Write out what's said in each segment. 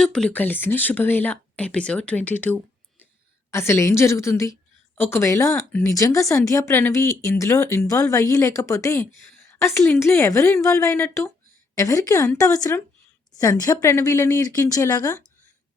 చూపులు కలిసిన శుభవేళ ఎపిసోడ్ ట్వంటీ టూ. అసలేం జరుగుతుంది? ఒకవేళ నిజంగా సంధ్యా ప్రణవి ఇందులో ఇన్వాల్వ్ అయ్యి లేకపోతే అసలు ఇందులో ఎవరు ఇన్వాల్వ్ అయినట్టు? ఎవరికి అంత అవసరం? సంధ్యా ప్రణవిలని ఇరికించేలాగా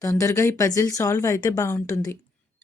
తొందరగా ఈ పజిల్ సాల్వ్ అయితే బాగుంటుంది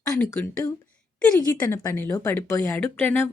అనుకుంటూ తిరిగి తన పనిలో పడిపోయాడు ప్రణవ్.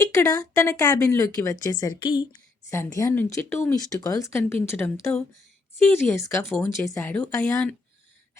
ఇక్కడ తన క్యాబిన్లోకి వచ్చేసరికి సంధ్యా నుంచి టూ మిస్డ్ కాల్స్ కనిపించడంతో సీరియస్గా ఫోన్ చేశాడు అయాన్.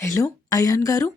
హలో అయాన్ గారు?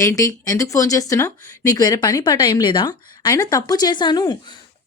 ఏంటి ఎందుకు ఫోన్ చేస్తున్నావు? నీకు వేరే పని పాట ఏం లేదా? అయినా తప్పు చేశాను.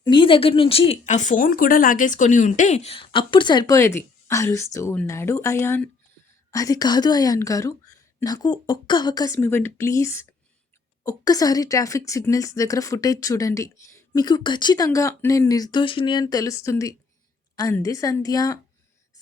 నీ దగ్గర నుంచి ఆ ఫోన్ కూడా లాగేసుకొని ఉంటే అప్పుడు సరిపోయేది అరుస్తూ ఉన్నాడు అయాన్. అది కాదు అయాన్ గారు నాకు ఒక్క అవకాశం ఇవ్వండి ప్లీజ్. ఒక్కసారి ట్రాఫిక్ సిగ్నల్స్ దగ్గర ఫుటేజ్ చూడండి. మీకు ఖచ్చితంగా నేను నిర్దోషిని అని తెలుస్తుంది అంది సంధ్య.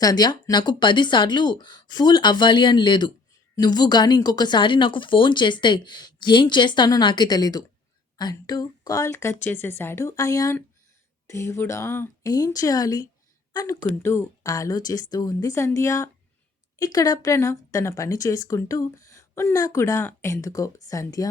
సంధ్య నాకు పదిసార్లు ఫూల్ అవ్వాలి అని లేదు. నువ్వు గాని ఇంకొకసారి నాకు ఫోన్ చేస్తే ఏం చేస్తానో నాకే తెలీదు. అంటూ కాల్ కట్ చేసేశాడు అయాన్. దేవుడా ఏం చేయాలి? అనుకుంటూ ఆలోచిస్తూ ఉంది సంధ్య. ఇక్కడ ప్రణవ్ తన పని చేసుకుంటూ ఉన్నా కూడా ఎందుకో సంధ్య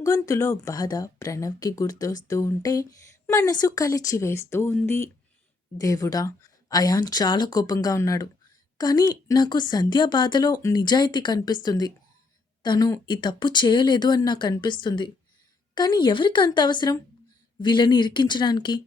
గొంతులో బాధ ప్రణవ్కి గుర్తొస్తూ ఉంటే మనసు కలిచివేస్తూ ఉంది. దేవుడా అయాన్ చాలా కోపంగా ఉన్నాడు. కానీ నాకు సంధ్యా బాధలో నిజాయితీ కనిపిస్తుంది. తను ఈ తప్పు చేయలేదు అని నాకు అనిపిస్తుంది. కానీ ఎవరికి అంత అవసరం? వీళ్ళని ఇరికించడానికి?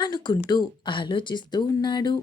అనుకుంటూ ఆలోచిస్తూ ఉన్నాడు.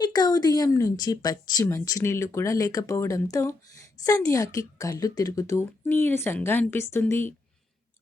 ఇక ఉదయం నుంచి పచ్చి మంచినీళ్ళు కూడా లేకపోవడంతో సంధ్యాకి కళ్ళు తిరుగుతూ నీరసంగా అనిపిస్తుంది.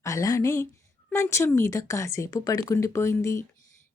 అలానే మంచం మీద కాసేపు పడుకుండిపోయింది.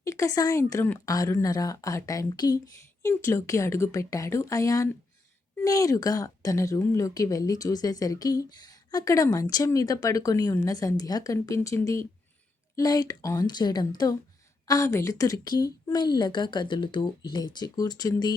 ఇక సాయంత్రం ఆరున్నర ఆ టైంకి ఇంట్లోకి అడుగుపెట్టాడు అయాన్. నేరుగా తన రూంలోకి వెళ్ళి చూసేసరికి అక్కడ మంచం మీద పడుకొని ఉన్న సంధ్య కనిపించింది. లైట్ ఆన్ చేయడంతో ఆ వెలుతురికి మెల్లగా కదులుతూ లేచి కూర్చుంది.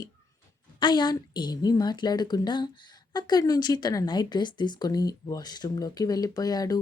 అయాన్ ఏమీ మాట్లాడకుండా అక్కడి నుంచి తన నైట్ డ్రెస్ తీసుకొని వాష్రూంలోకి వెళ్ళిపోయాడు.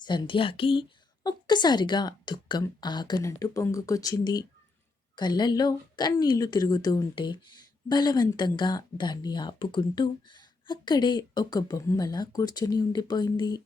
సంధ్యాకి ఒక్కసారిగా దుఃఖం ఆగనంటూ పొంగుకొచ్చింది. కళ్ళల్లో కన్నీళ్ళు తిరుగుతూ ఉంటే బలవంతంగా దాన్ని ఆపుకుంటూ అక్కడే ఒక బొమ్మలా కూర్చొని ఉండిపోయింది.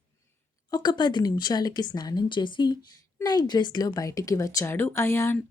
ఒక పది నిమిషాలకి స్నానం చేసి నైట్ డ్రెస్లో బయటికి వచ్చాడు అయాన్.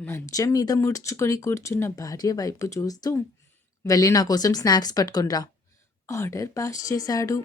మంచం మీద ముడుచుకొని కూర్చున్న భార్య వైపు చూస్తూ వెళ్ళి నా కోసం స్నాక్స్ పట్టుకొనిరా ఆర్డర్ పాస్ చేశాడు.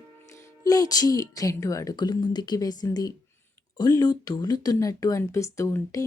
లేచి రెండు అడుగులు ముందుకి వేసింది. ఒళ్ళు తూలుతున్నట్టు అనిపిస్తూ ఉంటే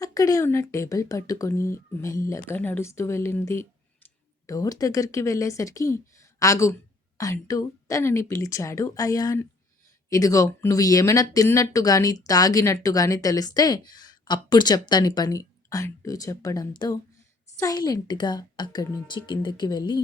అక్కడే ఉన్న టేబుల్ పట్టుకొని మెల్లగా నడుస్తూ వెళ్ళింది. డోర్ దగ్గరికి వెళ్ళేసరికి ఆగు అంటూ తనని పిలిచాడు అయాన్. ఇదిగో నువ్వు ఏమైనా తిన్నట్టు కానీ తాగినట్టు కానీ తెలిస్తే అప్పుడు చెప్తాను పని అంటూ చెప్పడంతో సైలెంట్గా అక్కడి నుంచి కిందకి వెళ్ళి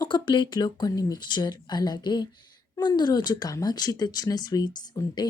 ఒక ప్లేట్లో కొన్ని మిక్చర్ అలాగే ముందు రోజు కామాక్షి తెచ్చిన స్వీట్స్ ఉంటే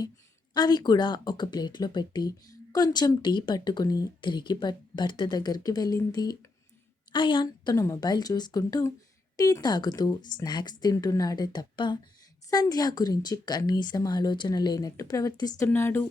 అవి కూడా ఒక ప్లేట్లో పెట్టి కొంచెం టీ పట్టుకుని తిరిగి భర్త దగ్గరికి వెళ్ళింది. అయాన్ తన మొబైల్ చూసుకుంటూ టీ తాగుతూ స్నాక్స్ తింటున్నాడే తప్ప సంధ్య గురించి కనీసం ఆలోచన లేనట్టు ప్రవర్తిస్తున్నాడు.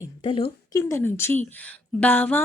ఇంతలో కింద నుంచి బావా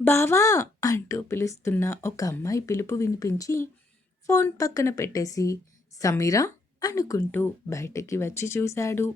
బావా అంటూ పిలుస్తున్న ఒక అమ్మాయి పిలుపు వినిపించి ఫోన్ పక్కన పెట్టేసి సమీరా అనుకుంటూ బయటకి వచ్చి చూశాడు.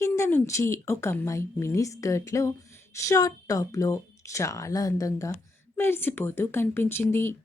కింద నుంచి ఒక అమ్మాయి మినీ స్కర్ట్లో షార్ట్ టాప్లో చాలా అందంగా మెరిసిపోతూ కనిపించింది.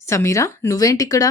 సమీరా నువ్వేంటిక్కడ?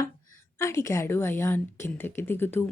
అడిగాడు అయాన్ కిందకి దిగుతూ.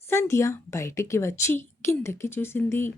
సంధ్య బయటికి వచ్చి కిందకి చూసింది.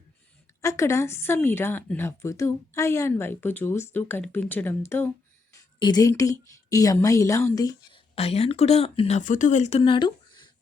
అక్కడ సమీర నవ్వుతూ అయాన్ వైపు చూస్తూ కనిపించడంతో ఇదేంటి? ఈ అమ్మాయి ఇలా ఉంది? అయాన్ కూడా నవ్వుతూ వెళ్తున్నాడు?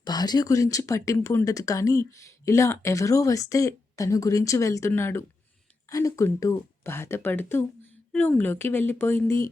భార్య గురించి పట్టింపు ఉండదు కానీ ఇలా ఎవరో వస్తే తన గురించి వెళ్తున్నాడు అనుకుంటూ బాధపడుతూ రూమ్లోకి వెళ్ళిపోయింది.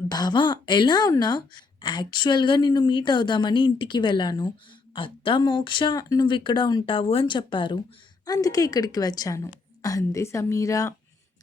బావా ఎలా ఉన్నా? యాక్చువల్గా నిన్ను మీట్ అవుదామని ఇంటికి వెళ్ళాను. అత్త మోక్ష నువ్వు ఇక్కడ ఉంటావు అని చెప్పారు. అందుకే ఇక్కడికి వచ్చాను. అంది సమీరా.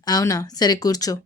అవునా? సరే కూర్చో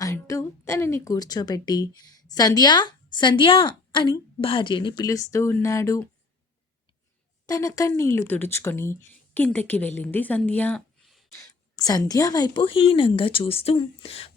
అంటూ తనని కూర్చోబెట్టి సంధ్యా సంధ్యా అని భార్యని పిలుస్తూ ఉన్నాడు. తన కన్నీళ్ళు తుడుచుకొని కిందకి వెళ్ళింది సంధ్య. సంధ్య వైపు హీనంగా చూస్తూ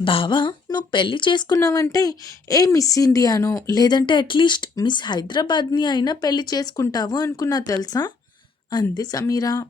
బావా నువ్వు పెళ్ళి చేసుకున్నావంటే ఏ మిస్ ఇండియానో లేదంటే అట్లీస్ట్ మిస్ హైదరాబాద్ని అయినా పెళ్ళి చేసుకుంటావు అనుకున్నా తెలుసా? అంది Sameera.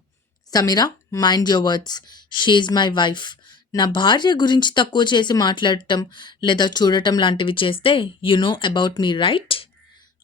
Sameera mind your words. She's my wife. నా భార్య గురించి తక్కువ చేసి మాట్లాడటం లేదా చూడటం లాంటివి చేస్తే you know about me right?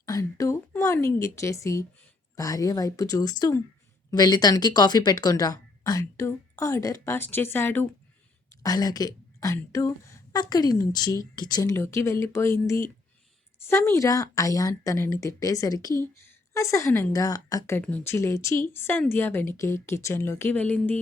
అంటూ మార్నింగ్ ఇచ్చేసి భార్య వైపు చూస్తూ వెళ్ళి తనకి కాఫీ పెట్టుకొనిరా అంటూ ఆర్డర్ పాస్ చేశాడు. అలాగే అంటూ అక్కడి నుంచి కిచెన్లోకి వెళ్ళిపోయింది. సమీరా అయాన్ తనని తిట్టేసరికి అసహనంగా అక్కడి నుంచి లేచి సంధ్య వెనకే కిచెన్లోకి వెళ్ళింది.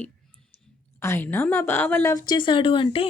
అయినా మా బావ లవ్ చేశాడు అంటే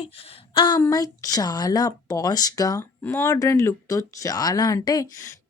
ఆ అమ్మాయి చాలా పాష్గా మోడ్రన్ లుక్తో చాలా అంటే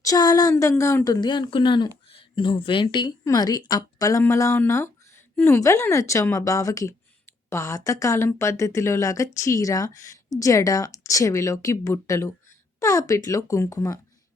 చాలా అందంగా ఉంటుంది అనుకున్నాను. నువ్వేంటి మరి అప్పలమ్మలా ఉన్నావు? నువ్వెలా నచ్చావు మా బావకి? పాతకాలం పద్ధతిలో లాగా చీర జడ చెవిలోకి బుట్టలు పాపిట్లో కుంకుమ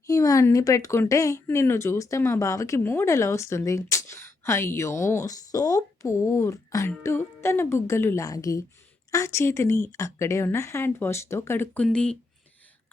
ఇవన్నీ పెట్టుకుంటే నిన్ను చూస్తే మా బావకి మూడెలా వస్తుంది? అయ్యో సో పూర్ అంటూ తన బుగ్గలు లాగి ఆ చేతిని అక్కడే ఉన్న హ్యాండ్ వాష్తో కడుక్కుంది.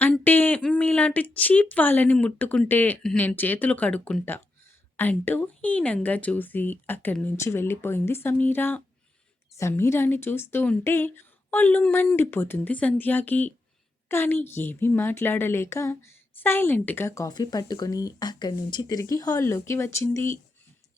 అంటే మీలాంటి చీప్ వాళ్ళని ముట్టుకుంటే నేను చేతులు కడుక్కుంటా? అంటూ హీనంగా చూసి అక్కడి నుంచి వెళ్ళిపోయింది సమీరా. సమీరాని చూస్తూ ఉంటే ఒళ్ళు మండిపోతుంది సంధ్యాకి. కానీ ఏమీ మాట్లాడలేక సైలెంట్గా కాఫీ పట్టుకొని అక్కడి నుంచి తిరిగి హాల్లోకి వచ్చింది.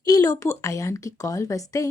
ఈలోపు అయాన్కి కాల్ వస్తే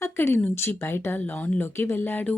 అక్కడి నుంచి బయట లాన్లోకి వెళ్ళాడు.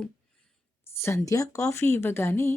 సంధ్య కాఫీ ఇవ్వగానే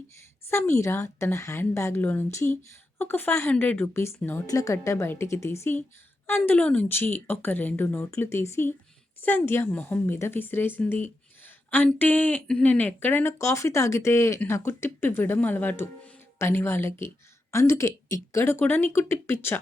సమీరా తన హ్యాండ్ బ్యాగ్లో నుంచి ఒక ఫైవ్ హండ్రెడ్ రూపీస్ నోట్ల కట్ట బయటికి తీసి అందులో నుంచి ఒక రెండు నోట్లు తీసి సంధ్య మొహం మీద విసిరేసింది. అంటే నేను ఎక్కడైనా కాఫీ తాగితే నాకు టిప్ ఇవ్వడం అలవాటు పని వాళ్ళకి. అందుకే ఇక్కడ కూడా నీకు టిప్ ఇచ్చా.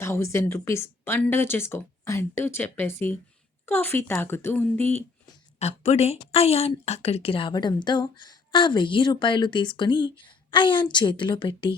థౌజండ్ రూపీస్ పండగ చేసుకో అంటూ చెప్పేసి కాఫీ తాగుతూ ఉంది. అప్పుడే అయాన్ అక్కడికి రావడంతో ఆ వెయ్యి రూపాయలు తీసుకొని అయాన్ చేతిలో పెట్టి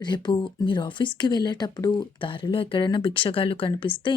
రేపు మీరు ఆఫీస్కి వెళ్ళేటప్పుడు దారిలో ఎక్కడైనా భిక్షగాళ్ళు కనిపిస్తే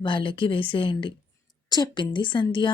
వాళ్ళకి వేసేయండి. చెప్పింది సంధ్య.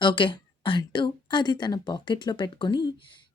ఓకే అంటూ అది తన పాకెట్లో పెట్టుకొని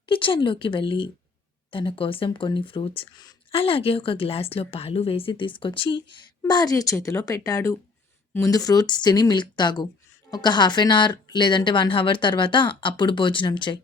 కిచెన్లోకి వెళ్ళి తన కోసం కొన్ని ఫ్రూట్స్ అలాగే ఒక గ్లాస్లో పాలు వేసి తీసుకొచ్చి భార్య చేతిలో పెట్టాడు. ముందు ఫ్రూట్స్ తిని మిల్క్ తాగు. ఒక హాఫ్ అన్ అవర్ లేదంటే వన్ అవర్ తర్వాత అప్పుడు భోజనం చేయి.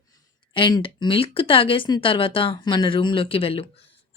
అండ్ మిల్క్ తాగేసిన తర్వాత మన రూమ్లోకి వెళ్ళు.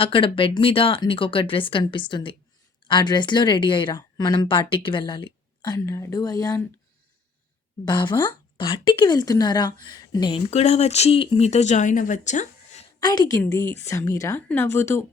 అక్కడ బెడ్ మీద నీకు ఒక డ్రెస్ కనిపిస్తుంది. ఆ డ్రెస్లో రెడీ అయ్యిరా మనం పార్టీకి వెళ్ళాలి. అన్నాడు అయాన్. బావా పార్టీకి వెళ్తున్నారా? నేను కూడా వచ్చి మీతో జాయిన్ అవ్వచ్చా? అడిగింది సమీరా నవ్వుతూ.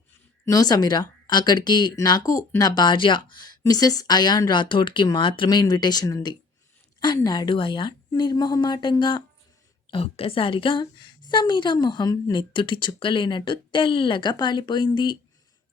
నో సమీరా అక్కడికి నాకు నా భార్య మిసెస్ అయాన్ రాథోడ్కి మాత్రమే ఇన్విటేషన్ ఉంది. అన్నాడు అయాన్ నిర్మోహమాటంగా. ఒక్కసారిగా సమీర మొహం నెత్తుటి చుక్కలేనట్టు తెల్లగా పాలిపోయింది.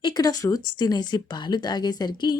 ఇక్కడ ఫ్రూట్స్ తినేసి పాలు తాగేసరికి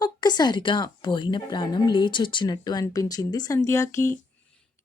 ఒక్కసారిగా పోయిన ప్రాణం లేచొచ్చినట్టు అనిపించింది సంధ్యాకి.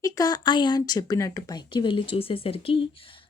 ఇక అయాన్ చెప్పినట్టు పైకి వెళ్ళి చూసేసరికి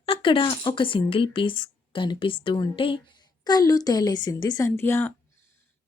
అక్కడ ఒక సింగిల్ పీస్ కనిపిస్తూ ఉంటే కళ్ళు తేలేసింది సంధ్య.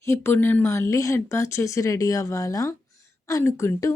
ఇప్పుడు నేను మళ్ళీ హెడ్ బాత్ చేసి రెడీ అవ్వాలా? అనుకుంటూ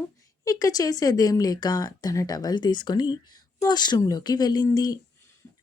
ఇక చేసేదేం లేక తన టవల్ తీసుకొని వాష్రూమ్లోకి వెళ్ళింది.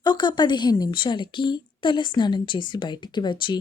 ఒక పదిహేను నిమిషాలకి తల స్నానం చేసి బయటికి వచ్చి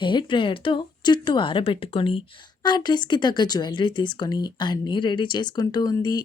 హెయిర్ డ్రయర్తో జుట్టు ఆరబెట్టుకొని ఆ డ్రెస్కి తగ్గ జ్యువెలరీ తీసుకొని అన్నీ రెడీ చేసుకుంటూ ఉంది.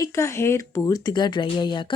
ఇక హెయిర్ పూర్తిగా డ్రై అయ్యాక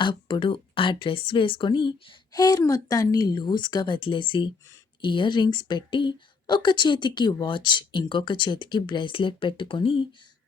అప్పుడు ఆ డ్రెస్ వేసుకొని హెయిర్ మొత్తాన్ని లూజ్గా వదిలేసి ఇయర్ రింగ్స్ పెట్టి ఒక చేతికి వాచ్ ఇంకొక చేతికి బ్రేస్లెట్ పెట్టుకొని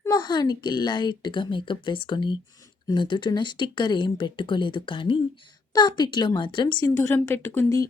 మొహానికి లైట్గా మేకప్ వేసుకొని నుదుటున స్టిక్కర్ ఏం పెట్టుకోలేదు కానీ పాపిట్లో మాత్రం సింధూరం పెట్టుకుంది.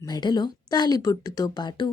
మెడలో తాలిబొట్టుతో పాటు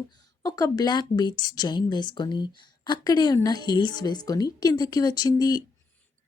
ఒక బ్లాక్ బీట్స్ చైన్ వేసుకొని అక్కడే ఉన్న హీల్స్ వేసుకొని కిందకి వచ్చింది.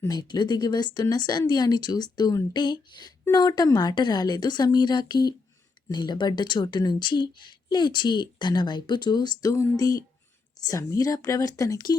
మెట్లు దిగి వస్తున్న సంధ్యాని చూస్తూ ఉంటే నోట మాట రాలేదు సమీరాకి. నిలబడ్డ చోటు నుంచి లేచి తన వైపు చూస్తూ ఉంది. సమీరా ప్రవర్తనకి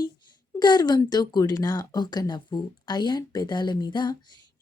గర్వంతో కూడిన ఒక నవ్వు అయాన్ పెదాల మీద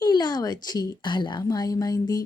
ఇలా వచ్చి అలా మాయమైంది.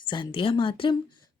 సంధ్య మాత్రం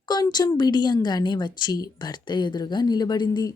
కొంచెం బిడియంగానే వచ్చి భర్త ఎదురుగా నిలబడింది.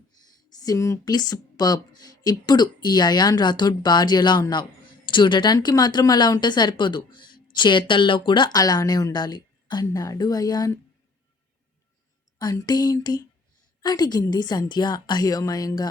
Simply super! ఇప్పుడు ఈ అయాన్ రాథోడ్ భార్యలా ఉన్నావు. చూడటానికి మాత్రం అలా ఉంటే సరిపోదు. చేతల్లో కూడా అలానే ఉండాలి అన్నాడు అయాన్. అంటే ఏంటి? అడిగింది సంధ్య అయోమయంగా.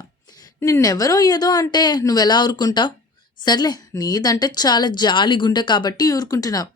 నిన్నెవరో ఏదో అంటే నువ్వెలా ఊరుకుంటావు? సర్లే నీదంటే చాలా జాలి గుండె కాబట్టి ఊరుకుంటున్నావు.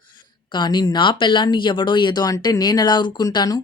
కానీ నా పిల్లాన్ని ఎవడో ఏదో అంటే నేనెలా ఊరుకుంటాను?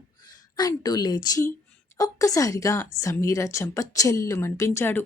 అంటూ లేచి ఒక్కసారిగా సమీర చెంప చెల్లుమనిపించాడు.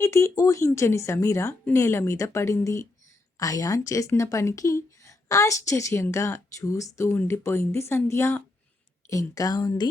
ఇది ఊహించని సమీర నేల మీద పడింది. అయాన్ చేసిన పనికి ఆశ్చర్యంగా చూస్తూ ఉండిపోయింది సంధ్య. ఇంకా ఉంది?